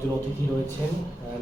একজন অতিথি রয়েছেন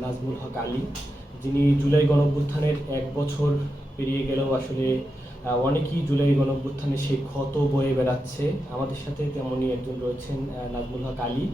নাজমুল হক আলী। যিনি জুলাই গণঅভ্যুত্থানের এক বছর পেরিয়ে গেলেও আসলে অনেকেই জুলাই গণঅভ্যুত্থানে সেই ক্ষত বয়ে বেড়াচ্ছে। আমাদের সাথে তেমনই একজন রয়েছেন নাজমুল হক আলী।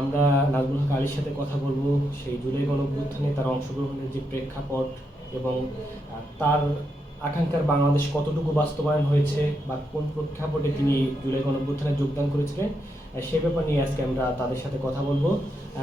আমরা নাজমুল হক আলীর সাথে কথা বলব। সেই জুলাই গণঅভ্যুত্থানে তার অংশগ্রহণের যে প্রেক্ষাপট এবং তার আকাঙ্ক্ষার বাংলাদেশ কতটুকু বাস্তবায়ন হয়েছে বা কোন প্রেক্ষাপটে তিনি জুলাই গণঅভ্যুত্থানে যোগদান করেছিলেন সে ব্যাপার নিয়ে আজকে আমরা তাদের সাথে কথা বলব।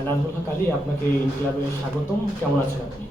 নাজমুল হক আলী আপনাকে ইনকিলাবে স্বাগতম। কেমন আছেন আপনি?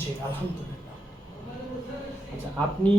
জি আলহামদুলিল্লাহ। আচ্ছা আপনি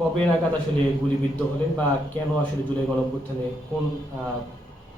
কবে নাগাদ আসলে গুলিবিদ্ধ হলেন বা কেন আসলে জুলাই গণঅভ্যুত্থানে কোন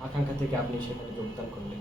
আকাঙ্ক্ষা থেকে আপনি সেখানে যোগদান করলেন?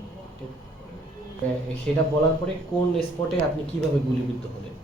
সেটা বলার পরে কোন স্পটে আপনি কীভাবে গুলিবিদ্ধ হলেন?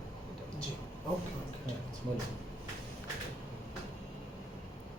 বলেন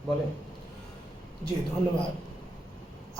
বলেন। জি, ধন্যবাদ।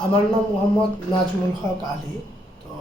আমার নাম মোহাম্মদ নাজমুল হক আলী। তো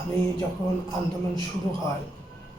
আমি যখন আন্দোলন শুরু হয়,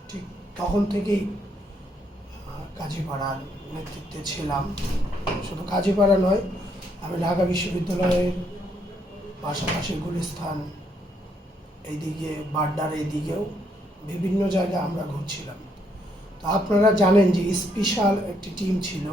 ঠিক তখন থেকেই কাজীপাড়ার নেতৃত্বে ছিলাম। শুধু কাজীপাড়া নয়, আমি ঢাকা বিশ্ববিদ্যালয়ের পাশাপাশি গুলিস্থান এইদিকে, বাড্ডার এইদিকেও বিভিন্ন জায়গায় আমরা ঘুরছিলাম। তো আপনারা জানেন যে স্পেশাল একটি টিম ছিল।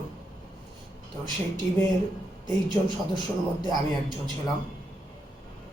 তো সেই টিমের তেইশ জন সদস্যর মধ্যে আমি একজন ছিলাম।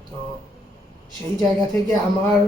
তো সেই জায়গা থেকে আমার,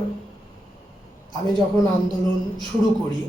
আমি যখন আন্দোলন শুরু করি,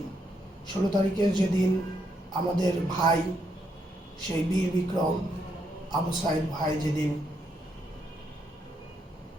ষোলো তারিখে যেদিন আমাদের ভাই, সেই বীর বিক্রম, আবু সাহেব ভাই যেদিন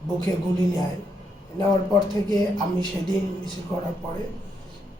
বুকে গুলি নেয়, নেওয়ার পর থেকে আমি সেদিন মিছিল করার পরে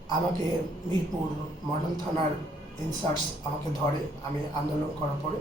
আমাকে মিরপুর মডেল থানার ইনচার্জ আমাকে ধরে, আমি আন্দোলন করার পরে।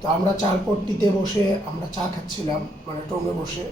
তো আমরা চালপট্টিতে বসে আমরা চা খাচ্ছিলাম মানে টঙ্গে বসে।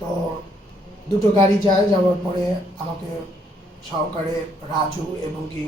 তো দুটো গাড়ি যায়, যাওয়ার পরে আমাকে সহকারে রাজু এবং কি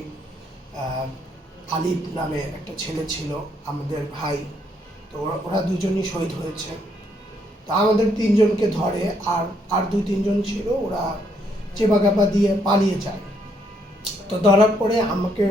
আলিফ নামে একটা ছেলে ছিল, আমাদের ভাই। তো ওরা দুজনই শহীদ হয়েছে। তো আমাদের তিনজনকে ধরে, আর আর দুই তিনজন ছিল, ওরা চেপাকাপা দিয়ে পালিয়ে যায়। তো ধরার পরে আমাকে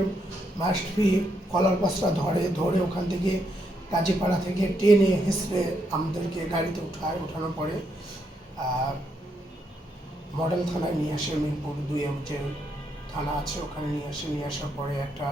মাস্টফি কলার পাশটা ধরে ধরে ওখান থেকে কাজীপাড়া থেকে টেনে হেসড়ে আমাদেরকে গাড়িতে উঠায়, ওঠানোর পরে মডেল থানায় নিয়ে আসে মিরপুর দুই যে থানা আছে ওখানে নিয়ে আসে, নিয়ে আসার পরে একটা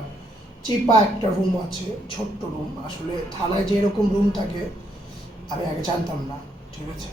চিপা একটা রুম আছে, ছোট্ট রুম আসলে থানায় যে এরকম রুম থাকে, আমি আগে জানতাম না, ঠিক আছে?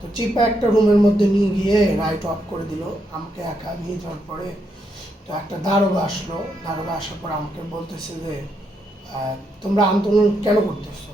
তো চিপা একটা রুমের মধ্যে নিয়ে গিয়ে রাইট অফ করে দিল। আমাকে একা নিয়ে যাওয়ার পরে তো একটা দারোগা আসলো, দারোগা আসার পর আমাকে বলতেছে যে তোমরা আন্দোলন কেন করতেছো?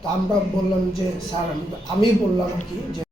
তো আমরা বললাম যে, স্যার, আমি বললাম আর কি যে